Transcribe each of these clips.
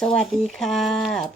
สวัสดีค่ะ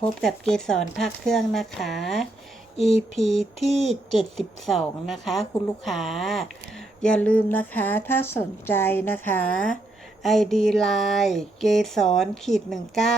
พบกับเกสรภาคเครื่องนะคะ EP ที่ 72 นะคะ คุณลูกค้า อย่าลืมนะคะถ้าสนใจนะคะ ID Line เกสรขีด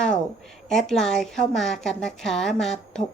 19แอดไลน์เข้ามากันนะคะ มาถก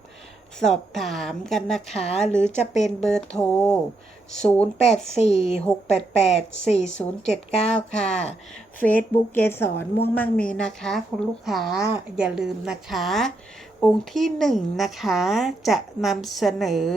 สอบถามกันนะคะ หรือจะเป็นเบอร์โทร 0846884079 ค่ะ Facebook เกสรม่วงมั่งมีนะคะ คุณลูกค้าอย่าลืมนะคะ องค์ที่หนึ่งนะคะ จะนำเสนอ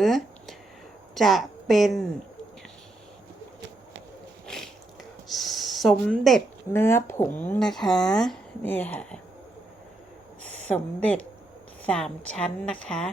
จะเป็น สมเด็จเนื้อผงนะคะ นี่ค่ะ สมเด็จสามชั้นนะคะ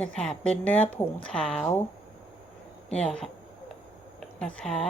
เนี่ยค่ะ เป็นเนื้อผงขาว เนี่ยค่ะนะคะ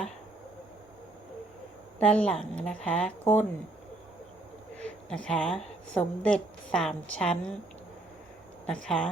ด้านหลังนะคะ ก้นนะคะ สมเด็จสามชั้นนะคะ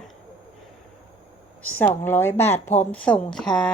สองร้อยบาทพร้อมส่งค่ะ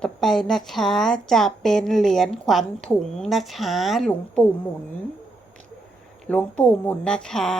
ต่อไปนะคะจะเป็นเหรียญขวัญถุงนะคะ หลวงปู่หมุน หลวงปู่หมุนนะคะ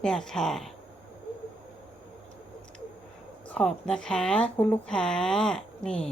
เนี่ยค่ะ อบนะคะ คุณลูกค้า นี่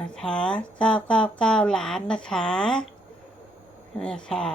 นะคะ999ล้านนะคะนี่ค่ะ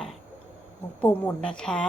หลวงปู่หมุนนะคะ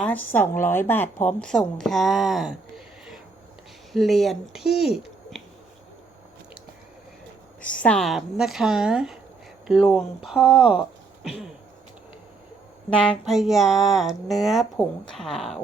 200บาทพร้อมส่งค่ะ เหรียญที่3นะคะ หลวงพ่อ นางพญาเนื้อผงขาว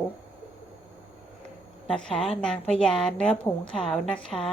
นะคะ นางพญาเนื้อผงขาวนะคะ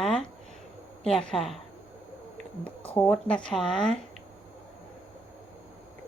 เนี่ยค่ะ โค้ดนะคะ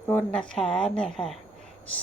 ก้นนะคะเนี่ยค่ะ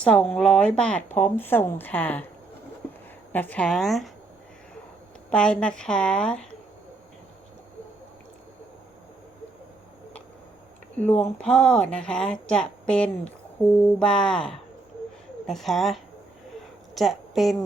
สองร้อยบาทพร้อมส่งค่ะนะคะ ไปนะคะ หลวงพ่อนะคะ จะเป็นครูบานะคะ จะเป็น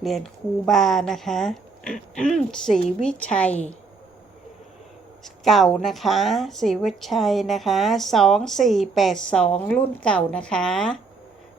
เหรียญครูบานะคะสีวิชัย เก่านะคะสีวิชัยนะคะสองสี่แปดสองรุ่นเก่านะคะ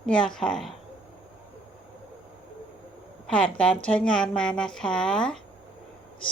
เนี่ยค่ะ ผ่านการใช้งานมานะคะ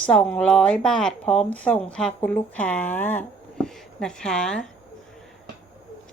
สองร้อยบาทพร้อมส่งค่ะคุณลูกค้านะคะ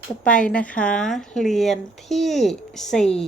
ต่อไปนะคะเหรียญที่สี่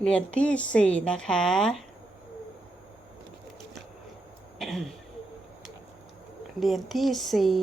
เหรียญที่สี่นะคะเหรียญที่สี่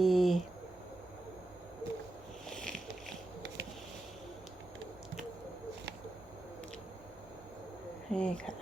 นี่ค่ะ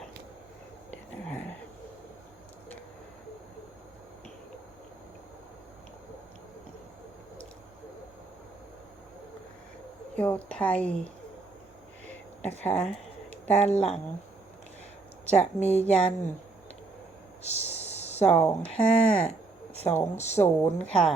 เดี๋ยวนะคะโยไทยนะคะ ด้านหลัง จะมียันสองห้าสองศูนย์ค่ะ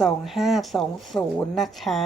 สองห้าสองศูนย์นะคะ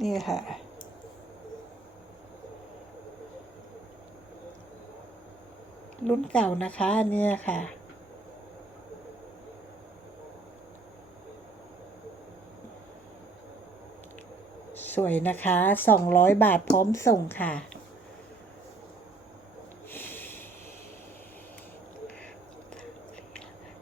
นี่ค่ะรุ่นเก่านะคะเนี่ยค่ะ สวยนะคะ 200 บาทพร้อมส่งค่ะ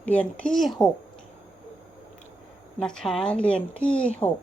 เรียญที่หกนะคะ เรียญที่หก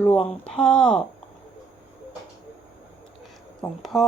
หลวงพ่อ หลวงพ่อ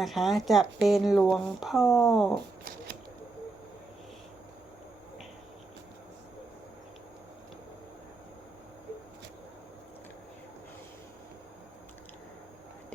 นะคะ จะเป็นหลวงพ่อ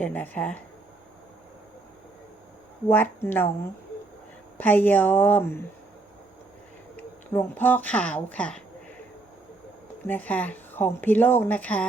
ดี๋ยวนะคะ วัดหนองพยอม หลวงพ่อขาวค่ะ นะคะ ของพิโลกนะคะ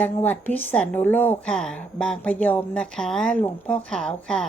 จังหวัดพิษณุโลกค่ะ บางพยอมนะคะ หลวงพ่อขาวค่ะ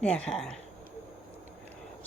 เนี่ยค่ะ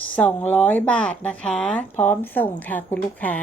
200 บาทนะคะ พร้อมส่งค่ะคุณลูกค้า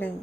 หนึ่ง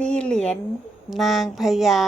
นี่เหรียญนางพญา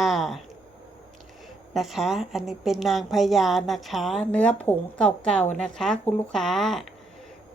นะคะ อันนี้เป็นนางพญานะคะ เนื้อผงเก่าๆนะคะ คุณลูกค้า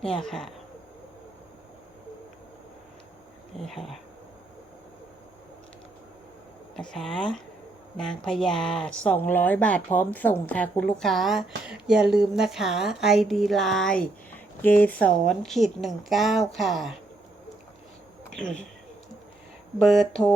เนี่ยค่ะ นี่ค่ะ นะคะ นางพญา200 บาทพร้อมส่งค่ะ คุณลูกค้า อย่าลืมนะคะ ID Line เกสรขีด19ค่ะ เบอร์โทร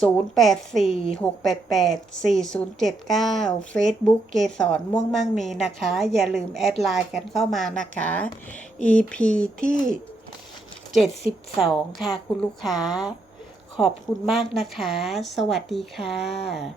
0846884079 Facebook เกสรม่วงมั่งมีนะคะ อย่าลืมแอดไลน์กันเข้ามานะคะ EP ที่ 72 ค่ะคุณลูกค้า ขอบคุณมากนะคะ สวัสดีค่ะ